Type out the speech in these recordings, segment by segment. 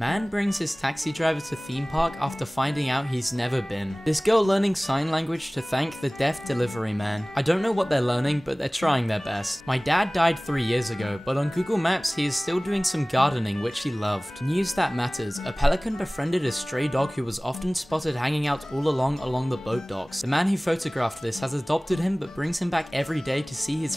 Man brings his taxi driver to theme park after finding out he's never been. This girl learning sign language to thank the deaf delivery man. I don't know what they're learning, but they're trying their best. My dad died three years ago, but on Google Maps he is still doing some gardening which he loved. News that matters, a pelican befriended a stray dog who was often spotted hanging out all along along the boat docks. The man who photographed this has adopted him but brings him back every day to see his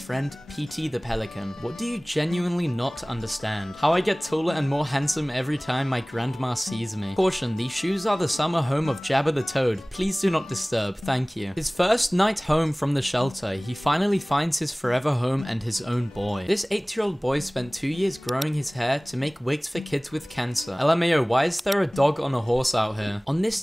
friend PT the pelican. What do you genuinely not understand? How I get taller and more handsome every time my grandma sees me. Caution, these shoes are the summer home of Jabba the Toad. Please do not disturb, thank you. His first night home from the shelter, he finally finds his forever home and his own boy. This 8-year-old boy spent 2 years growing his hair to make wigs for kids with cancer. LMAO, why is there a dog on a horse out here? On this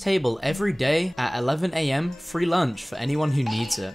table every day at 11am, free lunch for anyone who needs it.